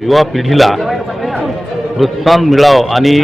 युवा पिढीला प्रोत्साहन मिळावं आणि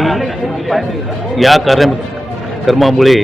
या कार्यक्रमामुळे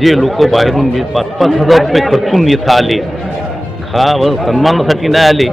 जे लोक बाहेरून पाच पाच हजार रुपये खर्चून इथं आले खा व सन्मानासाठी नाही आले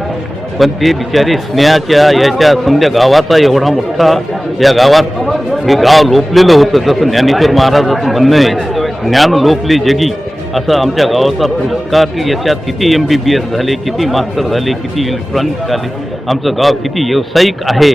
पण ते बिचारे स्नेहाच्या याच्या समजा गावाचा एवढा मोठा या गावात हे गाव लोपलेलं होतं जसं ज्ञानेश्वर महाराजाचं म्हणणं आहे ज्ञान लोपले जगी. असं आमच्या गावाचा पुरस्कार की याच्यात किती एम बी बी एस झाले किती मास्टर झाले किती इलेक्ट्रॉनिक झाले आमचं गाव किती व्यावसायिक आहे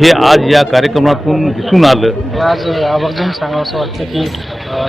हे आज या कार्यक्रमातून दिसून आलं. आज आवर्जून सांगावं असं वाटतं की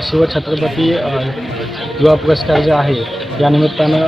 शिवछत्रपती युवा पुरस्कार जे आहे या निमित्तानं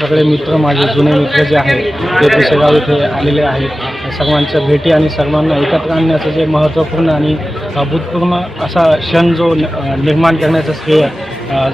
सगळे मित्र माझे जुने मित्र जे आहेत ते पुसेगाव इथे आलेले आहेत. सर्वांच्या भेटी आणि सर्वांना एकत्र आणण्याचं जे महत्त्वपूर्ण आणि अभूतपूर्व असा क्षण जो निर्माण करण्याचं श्रेय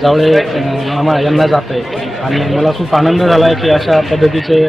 जावळे अ, मामा यांना जात आहे आणि मला खूप आनंद झाला आहे की अशा पद्धतीचे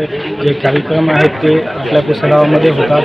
जे कार्यक्रम आहेत ते आपल्या पुसेगावामध्ये होतात.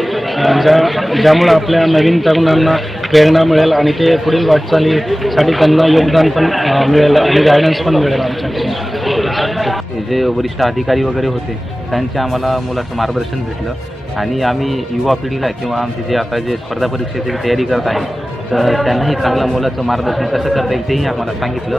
ज्या ज्यामुळं आपल्या नवीन तरुणांना प्रेरणा मिळेल आणि ते पुढील वाटचालीसाठी त्यांना योगदान पण मिळेल आणि गायडन्स पण मिळेल आमच्याकडून. जे वरिष्ठ अधिकारी वगैरे होते त्यांचे आम्हाला मुलाचं मार्गदर्शन भेटलं. आणि आम्ही युवा पिढीला किंवा आमचे जे आता जे स्पर्धा परीक्षेची तयारी करत आहे तर त्यांनाही चांगलं मुलाचं मार्गदर्शन कसं करता येईल तेही आम्हाला सांगितलं.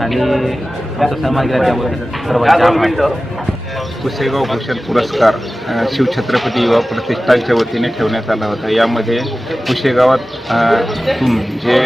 आणि आमचा सन्मान केला आभार. पुसेगाव भूषण पुरस्कार शिवछत्रपती युवा प्रतिष्ठानच्या वतीने ठेवण्यात आला होता. यामध्ये पुशेगावात अ, तून जे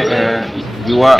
युवा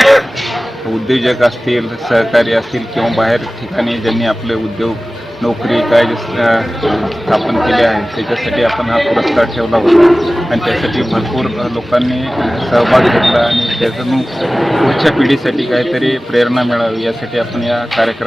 उद्योजक असतील सहकारी असतील किंवा बाहेर ठिकाणी ज्यांनी आपले उद्योग नोकरी काय स्थापन केली आहे त्याच्यासाठी आपण हा पुरस्कार ठेवला होता. आणि त्यासाठी भरपूर लोकांनी सहभाग घेतला आणि त्याच्यातून पुढच्या पिढीसाठी काहीतरी प्रेरणा मिळावी यासाठी आपण या कार्यक्रम